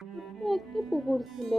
একটি পুকুর ছিল,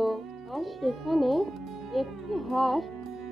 আর সেখানে একটি হাঁস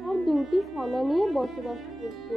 আর দুটি ছানা নিয়ে বসবাস করত।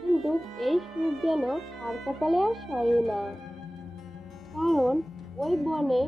কিন্তু এই সুখ যেন আর কপালে আর সয়ে না। কারণ ওই বনে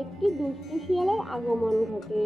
একটি দুষ্ট শিয়ালের আগমন ঘটে।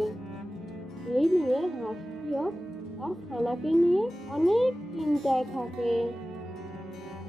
এই নিয়ে হাঁসটিও তার ছানাকে নিয়ে অনেক চিন্তায় থাকে।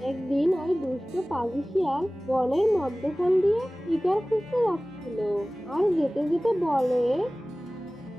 একদিন ওই দুষ্ট পাজি শিয়াল বনের মধ্যখান দিয়ে শিকার খুঁজতে যাচ্ছিল আর যেতে যেতে বলে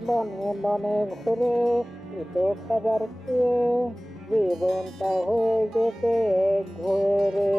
বনে বনে ঘুরে এতো খাবার খেয়ে জীবনটা হয়ে যেতে ঘরে।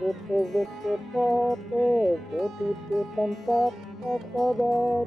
যেতে যেতে পথে যদি পেতাম চারটা খাবার,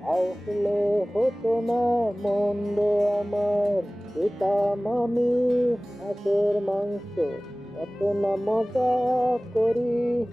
তাহলে হতো না মন্দ আমার পেতাম আমি হাঁসের মাংস কত না মজা করি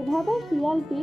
এভাবে শিয়ালটি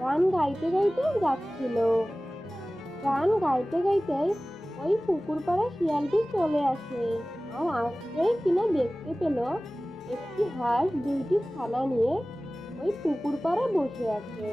গান গাইতে গাইতে যাচ্ছিল। গান গাইতে গাইতে ওই পুকুর পাড়ে শিয়ালটি চলে আসে। আর আসতেই কিনা দেখতে পেল একটি হাঁস দুইটি ছানা নিয়ে ওই পুকুর পাড়ে বসে আছে।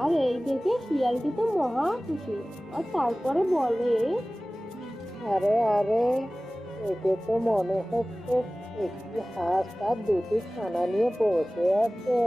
আর এই দেখে শিয়ালটি তো মহা খুশি। আর তারপরে বলে, আরে আরে একে তো মনে হচ্ছে একটি হাঁস তার দুটি ছানা নিয়ে বসে আছে।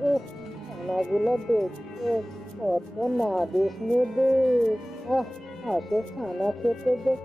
উফ, ছানাগুলো দেখতে কত নাদিস নিদিস আহ, হাঁসের ছানা খেতে যে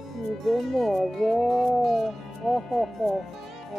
যে মজা। আহাহা,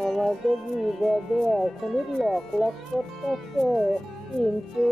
আমাদের বিবাদে এখনই লক লক করতেছে। কিন্তু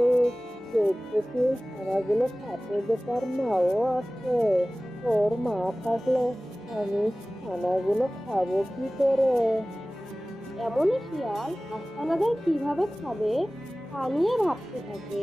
দেখতেছি ছানাগুলো সাথে যে তার মাও আছে। ওর মা থাকলে আমি ছানাগুলো খাব কি করে? এমনই শিয়াল হাঁসখানাদের কীভাবে খাবে? নিয়ে ভাবতে থাকে।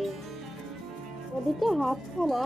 ওদিকে হাঁসখানা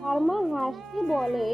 তার মা হাঁসকে বলে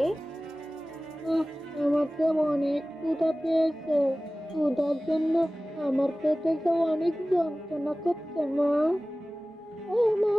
আমার তো অনেক ক্ষুধা পেয়েছে। ক্ষুধার জন্য আমার পেটে তো অনেক যন্ত্রণা করছে, মা। ও মা,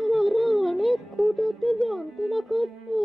আমারও অনেক ক্ষুধাতে যন্ত্রণা করছে।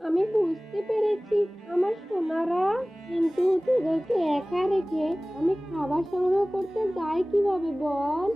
আমি বুঝতে পেরেছি আমার সোনারা, কিন্তু তোদেরকে একা রেখে আমি খাবার সংগ্রহ করতে যাই কীভাবে বল?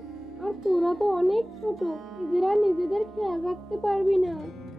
আর তোরা তো অনেক ছোট, নিজেরা নিজেদের খেয়াল রাখতে পারবি না।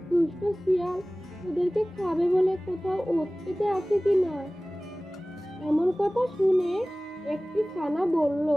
দুষ্ট শিয়াল তোদেরকে খাবে বলে কোথাও ওত পেতে আছে কি না? এমন কথা শুনে একটি ছানা বলল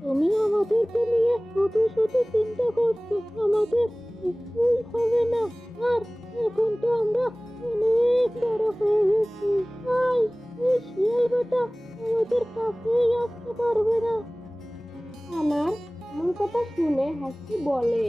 তুমি আমাদেরকে নিয়ে শুধু শুধু চিন্তা করছ। আমাদের কিছুই হবে না। আর এখন তো আমরা অনেক বড় হয়ে গেছি। তাই এই শিয়াল বেটা আমাদের কাছেই আসতে পারবে না। কথা শুনে হাসি বলে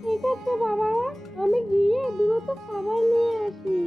ঠিক আছে বাবা আমি গিয়ে দ্রুত খাবার নিয়ে আসি।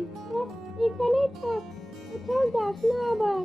এখানেই থাক কোথাও যাস না আবার।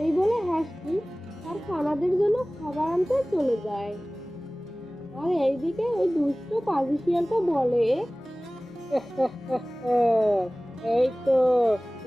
এই বলে হাসি তার খানাদের জন্য খাবার আনতে চলে যায়। আর এইদিকে ওই দুষ্ট পাজি শিয়ালটা বলে এই তো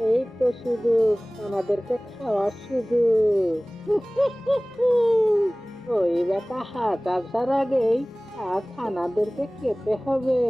এই তো সুযোগ আমাদেরকে খাওয়ার সুযোগ। বেটা হাত আসার আগেই আর ছানাদেরকে খেতে হবে।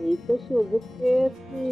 এই তো সুযোগ পেয়েছি।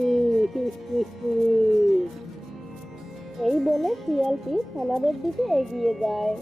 এই বলে শিয়ালটি ছানাদের দিকে এগিয়ে যায়।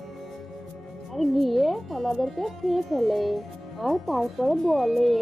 আর গিয়ে ছানাদেরকে খেয়ে ফেলে। আর তারপরে বলে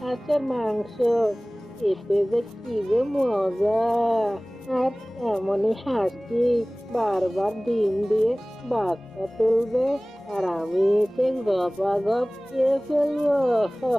হাঁসের মাংস, খেতে যে কি যে মজা! আর এমনই হাসি, বারবার ডিম দিয়ে বাচ্চা তুলবে আর আমি এসে গপা গপ খেয়ে ফেলব।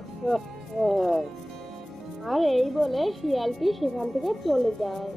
আর এই বলে শিয়ালটি সেখান থেকে চলে যায়।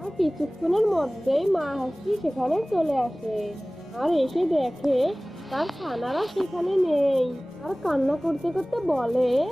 আর কিছুক্ষণের মধ্যেই মা হাসি সেখানে চলে আসে আর এসে দেখে তার ছানারা সেখানে নেই আর কান্না করতে করতে বলে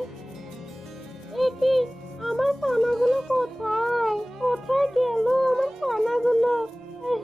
আমার ছানাগুলো কোথায়? কোথায় গেল আমার ছানাগুলো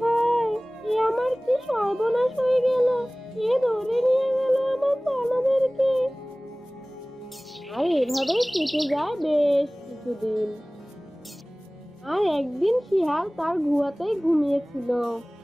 হায় এ আমার কি সর্বনাশ হয়ে গেল? কে ধরে নিয়ে গেল আমার ছানাদেরকে আর এভাবেই কেটে যায় বেশ কিছুদিন। আর একদিন শিয়াল তার গুহাতেই ঘুমিয়েছিল।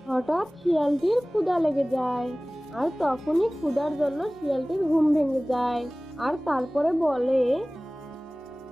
হঠাৎ শিয়ালটির ক্ষুধা লেগে যায়। আর তখনই ক্ষুধার জন্য শিয়ালটির ঘুম ভেঙে যায়। আর তারপরে বলে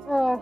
আহ,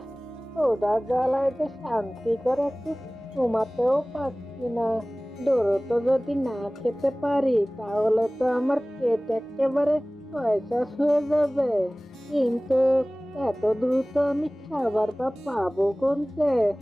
জ্বালায় যে শান্তি করে একটু ঘুমাতেও পারছি না। দূরত যদি না খেতে পারি, তাহলে তো আমার পেট একেবারে পয়সা হয়ে যাবে। কিন্তু এত দ্রুত আমি খাবার বা পাবো কোনতে?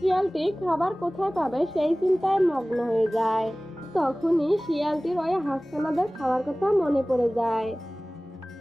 শিয়ালটি খাবার কোথায় পাবে সেই চিন্তায় মগ্ন হয়ে যায়। তখনই শিয়ালটির ওই হাঁসখানাদের খাওয়ার কথা মনে পড়ে যায়।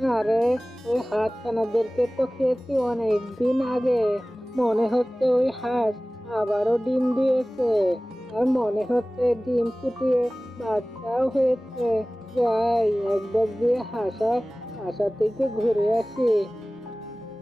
আরে, ওই হাঁস খানাদেরকে তো খেয়েছি অনেক দিন আগে। মনে হচ্ছে ওই হাঁস আবারও ডিম দিয়েছে। আর মনে হচ্ছে ডিম ফুটিয়ে বাচ্চাও হয়েছে। যাই, একবার দিয়ে হাসা হাসা থেকে ঘুরে আসি।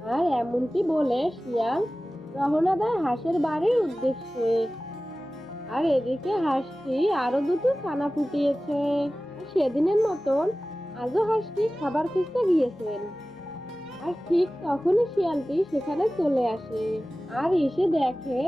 আর এমনটি বলে, শিয়াল দেয় হাঁসের বাড়ির উদ্দেশ্যে। আর এদিকে হাঁসটি আরও দুটো ছানা ফুটিয়েছে। সেদিনের মতন আজও হাঁসটি খাবার খুঁজতে গিয়েছেন। আর ঠিক তখনই শিয়ালটি সেখানে চলে আসে আর এসে দেখে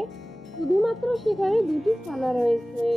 শুধুমাত্র সেখানে দুটি ছানা রয়েছে।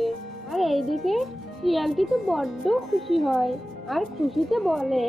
আর এইদিকে শিয়ালটি তো বড্ড খুশি হয় আর খুশিতে বলে,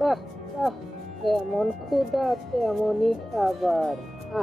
বাহ বাহ যেমন ক্ষুধা, তেমনই খাবার।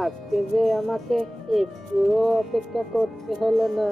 আজকে যে আমাকে একটুও অপেক্ষা করতে হলো না,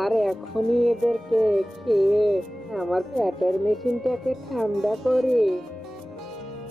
আর এখনই এদেরকে খেয়ে আমার পেটের মেশিনটাকে ঠান্ডা করে।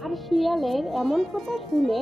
আর শিয়ালের এমন কথা শুনে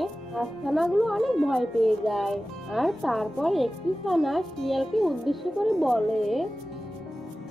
ছানাগুলো অনেক ভয় পেয়ে যায়। আর তারপর একটি ছানা শিয়ালকে উদ্দেশ্য করে বলে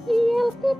শিয়ালকে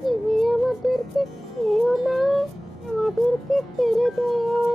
তুমি আমাদেরকে খেও না আমাদেরকে ছেড়ে দাও।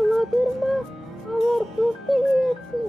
আমাদের মা আবার খুঁজতে গিয়েছে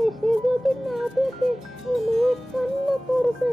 এসে যদি না দেখে অনেক কান্না করবে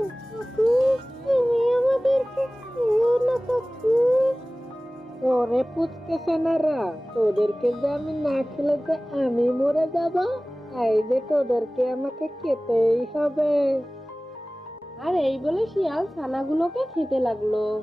তুমি আমাদেরকে না ওরে পুচকে সেনারা, তোদেরকে যে আমি না খেলে যে আমি মরে যাব? তাই যে তোদেরকে আমাকে খেতেই হবে। আর এই বলে শিয়াল ছানাগুলোকে খেতে লাগল।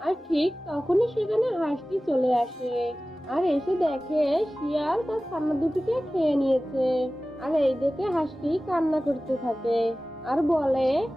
আর ঠিক তখনই সেখানে হাঁসটি চলে আসে। আর এসে দেখে শিয়াল তার ছানা দুটিকে খেয়ে নিয়েছে। আর এই দেখে হাঁসটি কান্না করতে থাকে। আর বলে,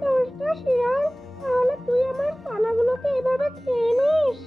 দুষ্ট শিয়াল, তাহলে তুই আমার ছানাগুলোকে এভাবে খেয়ে নিস?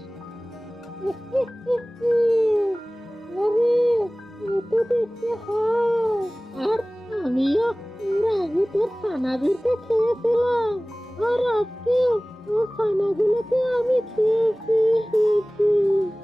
দেখতে হয়। আর আমিও এর তোর ছানাদেরকে খেয়েছিলাম আর আজকে তোর ছানাগুলোকে আমি খেয়েছি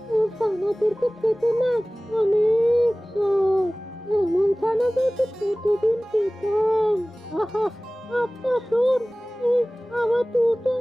তোর ছানাদেরকে খেতে না অনেক শখ। এমন ছানা প্রতিদিন আহা আচ্ছা শোন আমার দুটো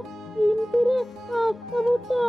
করে পাঁচটা মোটা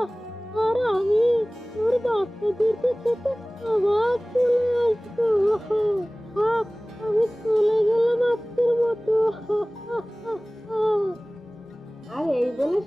আর আমি তোর বাচ্চাদেরকে খেতে আবার চলে আসব। আমি চলে গেলাম আজকের মতো।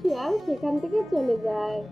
শিয়াল সেখান থেকে চলে যায়।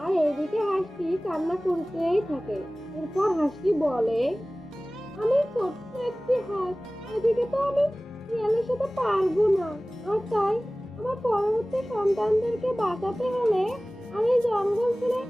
আর এদিকে হাঁসটি কান্না করতেই থাকে। এরপর হাঁসটি বলে, আমি ছোট্ট একটি হাঁস। এদিকে তো আমি শিয়ালের সাথে পারব না। আর তাই আমার পরবর্তী সন্তানদেরকে বাঁচাতে হলে আমি জঙ্গল ছেড়ে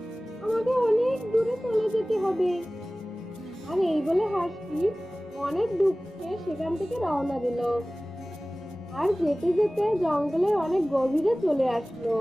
আমাকে অনেক দূরে চলে যেতে হবে। আর এই বলে হাঁসটি অনেক দুঃখে সেখান থেকে রওনা দিল। আর যেতে যেতে জঙ্গলের অনেক গভীরে চলে আসলো।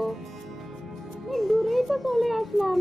অনেক দূরেই তো চলে আসলাম,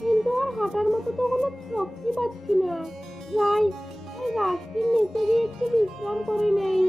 কিন্তু আর হাঁটার মতো তো কোনো শক্তি পাচ্ছি না। যাই গাছটির নিচে গিয়ে একটু বিশ্রাম করে নেই।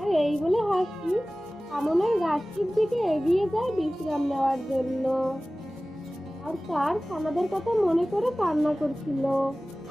আর এই বলে হাসি সামনের গাছটির দিকে এগিয়ে যায় বিশ্রাম নেওয়ার জন্য। আর তার ছানাদের কথা মনে করে কান্না করছিল।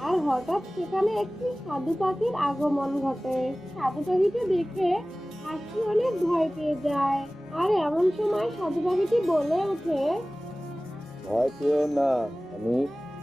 আর হঠাৎ সেখানে একটি সাধু পাখির আগমন ঘটে। সাধু পাখিকে দেখে হাসি অনেক ভয় পেয়ে যায়। আর এমন সময় সাধু পাখিটি বলে ওঠে ভয় পেও না আমি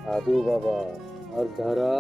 সাধু বাবা। আর যারা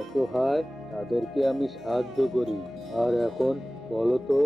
অসহায় তাদেরকে আমি সাহায্য করি। আর এখন বলো তো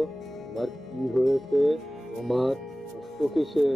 তোমার কি হয়েছে? তোমার কষ্ট কিসে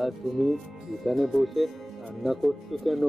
আর তুমি এখানে বসে রান্না করছ কেন?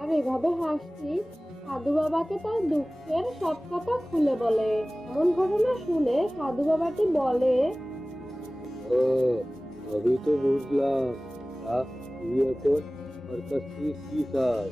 আর এভাবে হাসি সাধু বাবাকে তার দুঃখের সব কথা খুলে বলে। এমন ঘটনা শুনে সাধু বাবাটি বলে ও সবই তো বুঝলাম তুই এখন আমার কাছ থেকে কি চাস?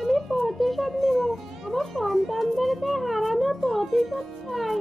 আমি প্রতিশোধ নিব। আমার সন্তানদেরকে হারানোর প্রতিশোধ চাই।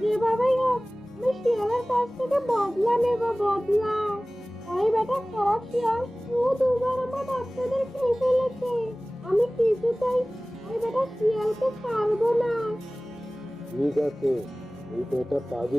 যেভাবেই হোক আমি শিয়ালের কাছ থেকে বদলা নেব বদলা। ওই বেটা খারাপ শিয়াল ও দুবার আমার বাচ্চাদের খেয়ে ফেলেছে। আমি কিছুতেই ওই বেটা শিয়ালকে ছাড়বো না। ঠিক আছে এই বেটা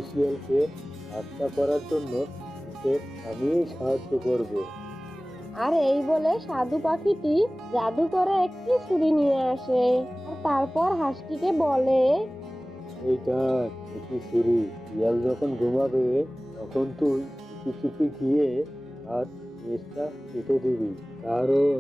শিয়ালকে হত্যা করার জন্য তোকে আমি সাহায্য করব। আর এই বলে সাধু পাখিটি জাদু করে একটি ছুরি নিয়ে আসে আর তারপর হাঁসটিকে বলে এইটা একটি ছুরি। শিয়াল যখন ঘুমাবে তখন তুই চুপি গিয়ে আর কেটে দিবি। কারণ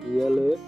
শিয়ালের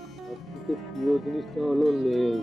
থেকে প্রিয় জিনিসটা হলো লেজ।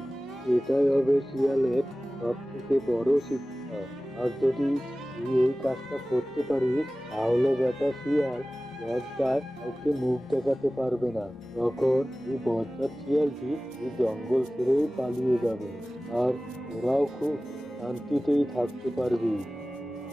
এটাই হবে শিয়ালের সব থেকে বড় শিক্ষা। আর যদি তুই এই কাজটা করতে পারিস, তাহলে বেটা শিয়াল লজ্জায় কাউকে মুখ দেখাতে পারবে না। তখন এই বজ্জাত শিয়ালটি এই জঙ্গল ছেড়েই পালিয়ে যাবে। আর ওরাও খুব শান্তিতেই থাকতে পারবি।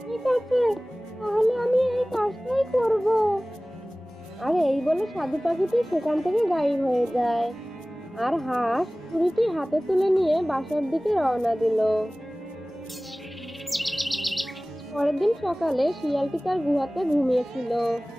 ঠিক আছে, তাহলে আমি এই কাজটাই করব। আর, এই বলে সাধু পাখিটি সেখান থেকে গায়েব হয়ে যায়। আর হাঁস ছুরিটি হাতে তুলে নিয়ে বাসার দিকে রওনা দিল। পরের দিন সকালে শিয়ালটি তার গুহাতে ঘুমিয়েছিল।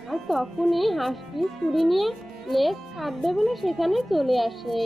আর তখনই হাঁসটি ছুরি নিয়ে লেজ কাটবে বলে সেখানে চলে আসে।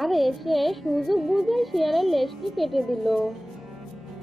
আর এসে সুযোগ বুঝে শিয়ালের লেজটি কেটে দিল।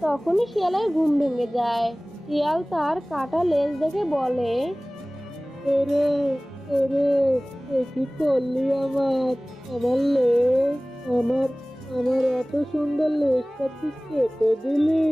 তখনই শিয়ালের ঘুম ভেঙে যায়। শিয়াল তার কাটা লেজ দেখে বলে এ কি করলি আমার? আমার লেজ আমার আমার এত সুন্দর লেজটা তুই কেটে দিলি।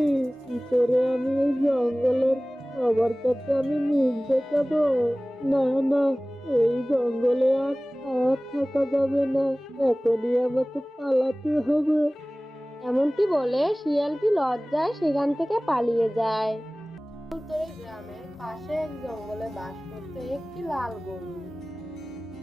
কি করে আমি এই জঙ্গলের সবার কাছে আমি মুখ দেখাবো? না না এই জঙ্গলে আর আর থাকা যাবে না। এখনই আমাকে পালাতে হবে। এমনটি বলে শিয়ালটি লজ্জায় সেখান থেকে পালিয়ে যায়। উত্তরে গ্রামের পাশে এক জঙ্গলে বাস করতে একটি লাল গরু।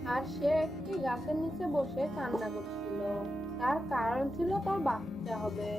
আর সে একটি গাছের নিচে বসে কান্না করছিল। তার কারণ ছিল তার বাচ্চা হবে।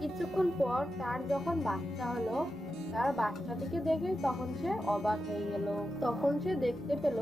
কিছুক্ষণ পর তার যখন বাচ্চা হলো, তার বাচ্চাটিকে দেখে তখন সে অবাক হয়ে গেল। তখন সে দেখতে পেল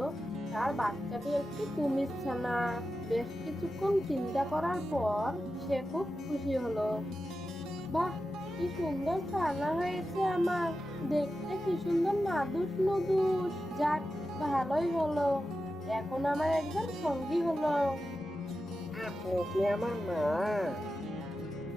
তার বাচ্চাটি একটি কুমির ছানা বেশ কিছুক্ষণ চিন্তা করার পর সে খুব খুশি হলো। বাহ কি সুন্দর ছানা হয়েছে আমার। দেখতে কি সুন্দর নাদুস নুদুস। যাক ভালোই হলো। এখন আমার একজন সঙ্গী হলো। আপনি কি আমার মা।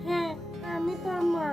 হ্যাঁ আমি তো মা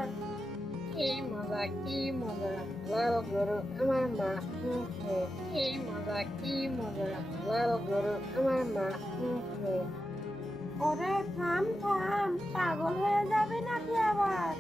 কি মজা কি মজা। লাল গরু আমার মা। কি মজা কি মজা। লাল গরু আমার মা। ওরে থাম থাম পাগল হয়ে যাবে নাকি আবার?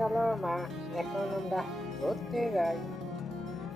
চলো মা এখন আমরা ঘুরতে যাই।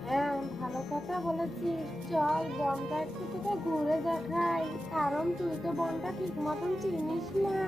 হ্যাঁ ভালো কথা বলেছিস। চল, বনটা একটু তোকে ঘুরে দেখাই। কারণ তুই তো বনটা ঠিক মতন চিনিস না।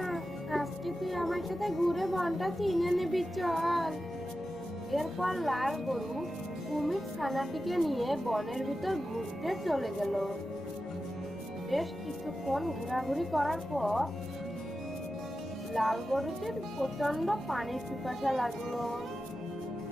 আজকে তুই আমার সাথে ঘুরে বনটা চিনে নিবি, চল। এরপর লাল গরু কুমির ছানাটিকে নিয়ে বনের ভিতর ঘুরতে চলে গেল। বেশ কিছুক্ষণ ঘোরাঘুরি করার পর লাল গরুটির প্রচণ্ড পানির পিপাসা লাগল।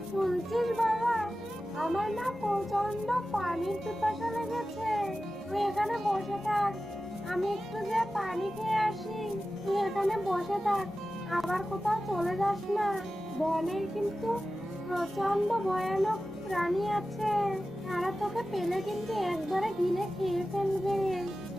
শুনছিস বাবা, আমার না প্রচণ্ড পানির পিপাসা লেগেছে। তুই এখানে বসে থাক, আমি একটু যে পানি খেয়ে আসি। তুই এখানে বসে থাক, আবার কোথাও চলে যাস না। বনের কিন্তু প্রচণ্ড ভয়ানক প্রাণী আছে। তারা তোকে পেলে কিন্তু একবারে গিলে খেয়ে ফেলবে।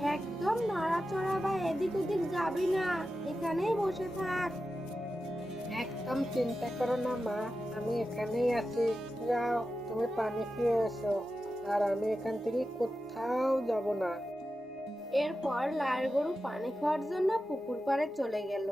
একদম নড়াচড়া বা এদিক ওদিক যাবি না এখানেই বসে থাক। একদম চিন্তা করো না মা আমি এখানেই আছি। যাও তুমি পানি খেয়ে এসো আর আমি এখান থেকে কোথাও যাব না। এরপর লাল গরু পানি খাওয়ার জন্য পুকুর পাড়ে চলে গেল।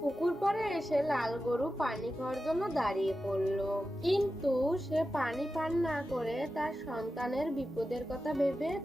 পুকুর পাড়ে এসে লাল গরু পানি খাওয়ার জন্য দাঁড়িয়ে পড়ল। কিন্তু সে পানি পান না করে তার সন্তানের বিপদের কথা ভেবে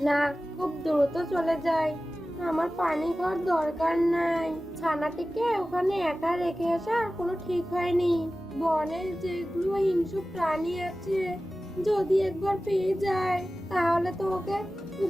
না খুব দ্রুত চলে যায়। আমার পানি খাওয়ার দরকার নাই। ছানাটিকে ওখানে একা রেখে আসা কোনো ঠিক হয়নি। বনের যেগুলো হিংস্র প্রাণী আছে, যদি একবার পেয়ে যায়, তাহলে তো ওকে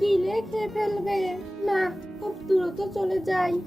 গিলে খেয়ে ফেলবে। না খুব দ্রুত চলে যাই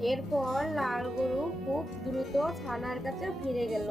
এরপর লাল গরু খুব দ্রুত ছানার কাছে ফিরে গেল।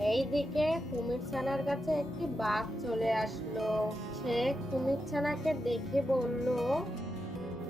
এইদিকে কুমির ছানার কাছে একটি বাঘ চলে আসলো। সে কুমির ছানাকে দেখে বলল,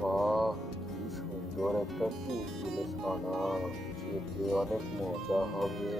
বাহ, কি সুন্দর একটা তুলতুলে ছানা। খেতে অনেক মজা হবে।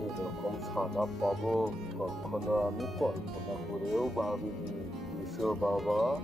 এরকম ছানা পাবো? কখনো আমি কল্পনা করেও ভাবিনি। এসো বাবা,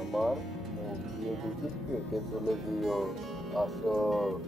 আমার মুখ দিয়ে দুটি পেটে চলে দিও। আসো।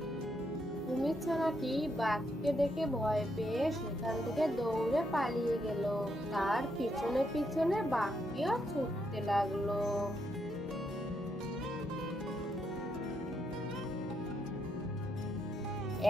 কুমির ছানাটি বাঘকে দেখে ভয় পেয়ে সেখান থেকে দৌড়ে পালিয়ে গেল। তার পিছনে পিছনে বাঘটিও ছুটতে লাগল।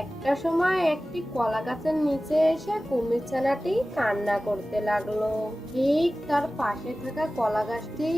একটা সময় একটি কলা গাছের নিচে এসে কুমির ছানাটি কান্না করতে লাগল। ঠিক তার পাশে থাকা কলা গাছটি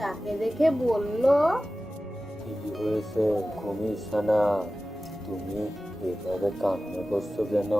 তাকে দেখে বলল, কি হয়েছে কুমির সানা তুমি এভাবে কান্না করছ কেন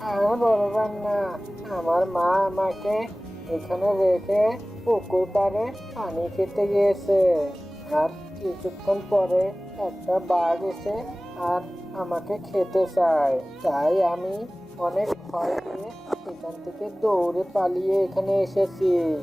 আর বলবেন না, আমার মা আমাকে এখানে রেখে পুকুর পাড়ে পানি খেতে গিয়েছে। আর কিছুক্ষণ পরে একটা বাঘ এসে আর আমাকে খেতে চায়। তাই আমি অনেক ভয় পেয়ে এখান থেকে দৌড়ে পালিয়ে এখানে এসেছি।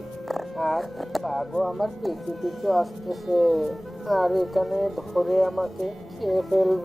আর বাঘও আমার পিছু পিছু আসতেছে। আর এখানে ধরে আমাকে খেয়ে ফেলবে।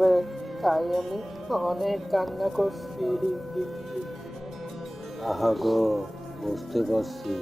তাই আমি অনেক কান্না করছি আহা গো বুঝতে পারছি।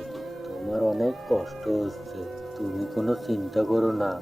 তোমার অনেক কষ্ট হচ্ছে। তুমি কোনো চিন্তা করো না।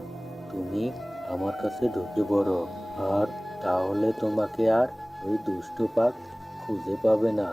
তুমি আমার কাছে ঢুকে পড়ো। আর তাহলে তোমাকে আর ওই দুষ্ট পাক খুঁজে পাবে না।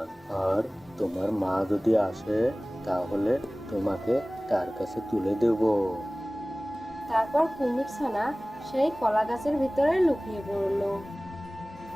আর তোমার মা যদি আসে তাহলে তোমাকে তার কাছে তুলে দেবো। তারপর কুমির ছানা সেই কলা গাছের ভিতরে লুকিয়ে পড়ল।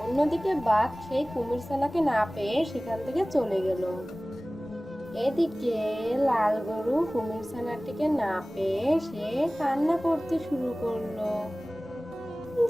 অন্যদিকে বাঘ সেই কুমির ছানাকে না পেয়ে সেখান থেকে চলে গেল। এদিকে লাল গরু কুমির ছানাটিকে না পেয়ে সে কান্না করতে শুরু করল।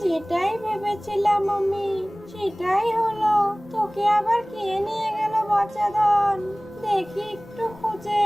যেটাই ভেবেছিলাম আমি, সেটাই হলো। তোকে আবার কে নিয়ে গেল বাচ্চাধন দেখি একটু খুঁজে।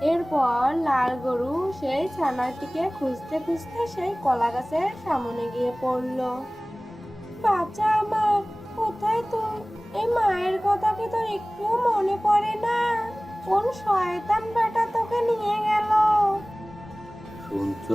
এরপর লাল গরু সেই ছানাটিকে খুঁজতে খুঁজতে সেই কলা গাছের সামনে গিয়ে পড়ল। বাচ্চা আমার। কোথায় তুই? এই মায়ের কথা কি তোর একটুও মনে পড়ে না? কোন শয়তান বেটা তোকে নিয়ে গেল? শুনছ,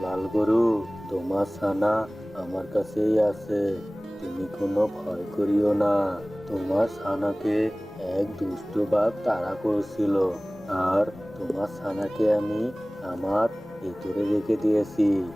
লাল গরু, তোমার ছানা আমার কাছেই আছে। তুমি কোনো ভয় করিও না। তোমার ছানাকে এক দুষ্ট বাঘ তাড়া করেছিল। আর তোমার ছানাকে আমি আমার ভেতরে রেখে দিয়েছি।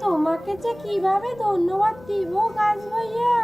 তোমাকে যে কীভাবে ধন্যবাদ দিব, গাছ ভাইয়া?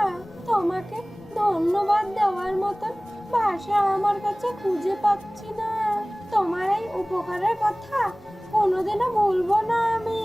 তোমাকে ধন্যবাদ দেওয়ার মতন ভাষা আমার কাছে খুঁজে পাচ্ছি না। তোমার এই উপকারের কথা কোনোদিনও ভুলবো না আমি।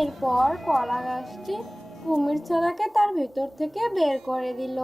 এরপর কলা গাছটি কুমির ছানাকে তার ভিতর থেকে বের করে দিল।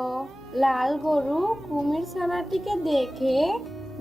লাল গরু কুমির ছানাটিকে দেখে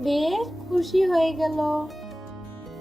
বেশ খুশি হয়ে গেল।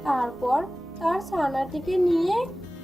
তারপর তার ছানাটিকে নিয়ে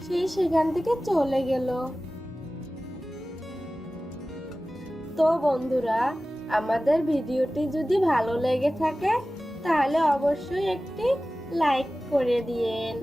সে সেখান থেকে চলে গেল। তো বন্ধুরা, আমাদের ভিডিওটি যদি ভালো লেগে থাকে, তাহলে অবশ্যই একটি লাইক করে দিয়েন।